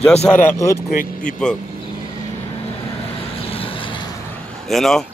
Just had an earthquake, people. You know?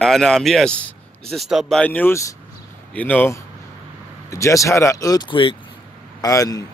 And um, yes, this is Stop By News. You know, just had an earthquake and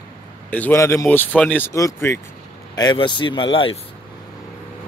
it's one of the most funniest earthquake I ever see in my life.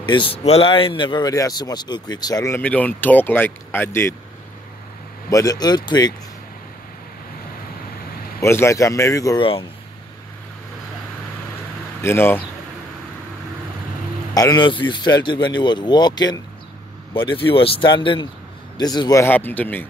It's well I never really had so much earthquake, so I don't let me don't talk like I did. But the earthquake was like a merry-go-round. You know. I don't know if you felt it when you were walking, but if you were standing, this is what happened to me.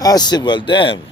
I said, well, damn.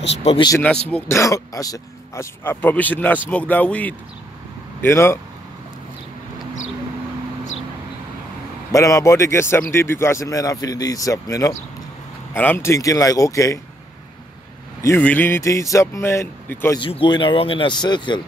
I probably should not smoke that. I, should, I, I probably should not smoke that weed. You know? But I'm about to get something because, man, I'm feeling to eat something, you know? And I'm thinking, like, okay, you really need to eat something, man, because you're going around in a circle.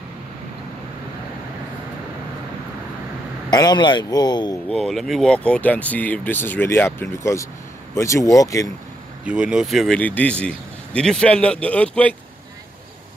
And I'm like, whoa, whoa, let me walk out and see if this is really happening because once you walk in, you will know if you're really dizzy. Did you feel the, the earthquake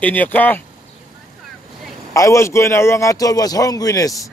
in your car? I was going around, I thought it was hungriness.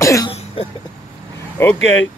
okay.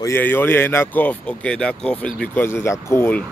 Oh yeah, you only hearing that cough. Okay, that cough is because it's a cold.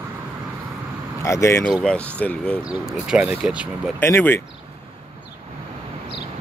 I'm getting over still. We're, we're, we're trying to catch me. But anyway,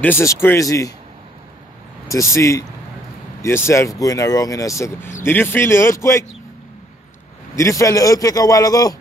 this is crazy to see yourself going around in a circle. Did you feel the earthquake? Did you feel the earthquake a while ago?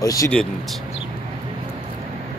Or she didn't?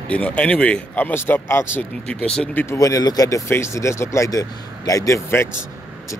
You know, anyway, I'm gonna stop asking certain people. Certain people when you look at the face, they just look like the like they're vexed.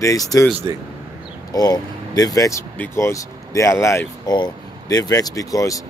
is Thursday. Or they vexed because they're alive. Or they vexed because,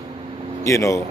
you know,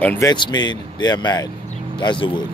and vex mean they are mad. That's the word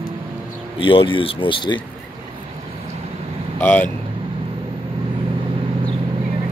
we all use mostly. And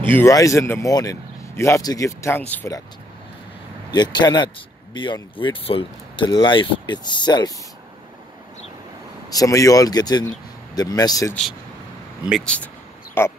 you rise in the morning, you have to give thanks for that. You cannot be ungrateful to life itself. Some of you all getting the message mixed up.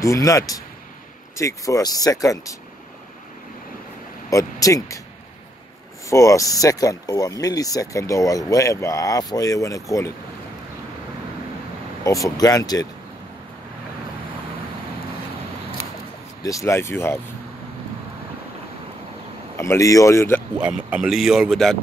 Do not take for a second or think for a second or a millisecond or whatever, half hour you want to call it, or for granted this life you have. I'm gonna leave you all, with that, I'm, I'm gonna leave you all with that,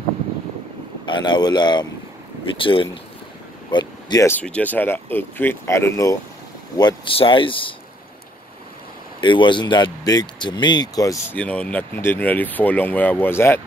and I will um, return. But yes, we just had an earthquake. I don't know what size. It wasn't that big to me because you know nothing didn't really fall on where I was at.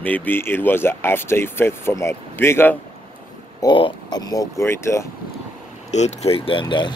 Maybe it was an after effect from a bigger or a more greater earthquake than that.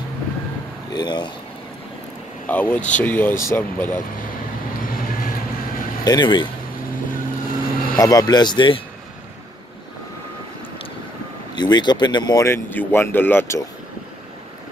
You know, I would show you something, but I... anyway, have a blessed day. You wake up in the morning, you won the lotto.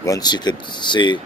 Once you could say,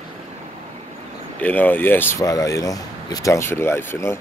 you know, yes, Father, you know, give thanks for the life, you know,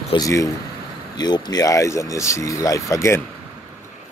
because you you open your eyes and you see life again.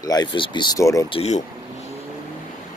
Life is bestowed unto you.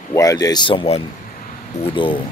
While there is someone who don't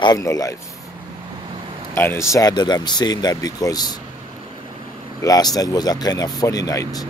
have no life. And it's sad that I'm saying that because last night was a kind of funny night.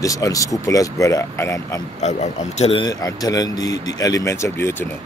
This unscrupulous brother, and I'm I'm I'm, I'm telling it, I'm telling the, the elements of the earth, you know,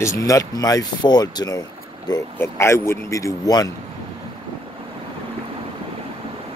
it's not my fault, you know, bro, but I wouldn't be the one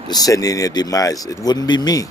to send in your demise. It wouldn't be me.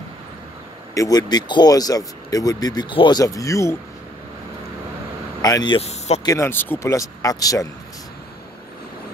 It would be because of it would be because of you and your fucking unscrupulous actions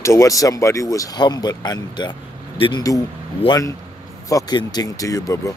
towards somebody who was humble and uh, didn't do one fucking thing to you, bro.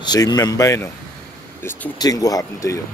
So remember, you know, there's two things will happen to you.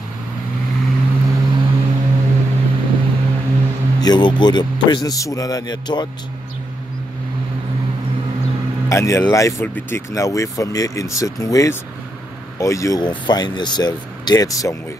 You will go to prison sooner than you thought and your life will be taken away from you in certain ways, or going to find yourself dead somewhere.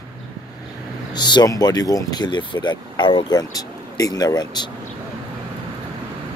Somebody going to kill you for that arrogant, ignorant,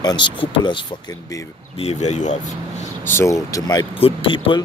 unscrupulous fucking behavior you have. So, to my good people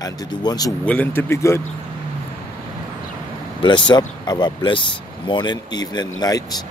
and to the ones who are willing to be good, bless up, have a blessed morning, evening, night.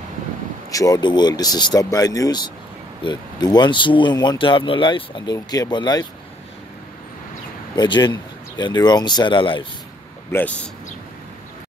Throughout the world. This is Stop By News. The, the ones who want to have no life and don't care about life, Virgin, you're on the wrong side of life. Bless.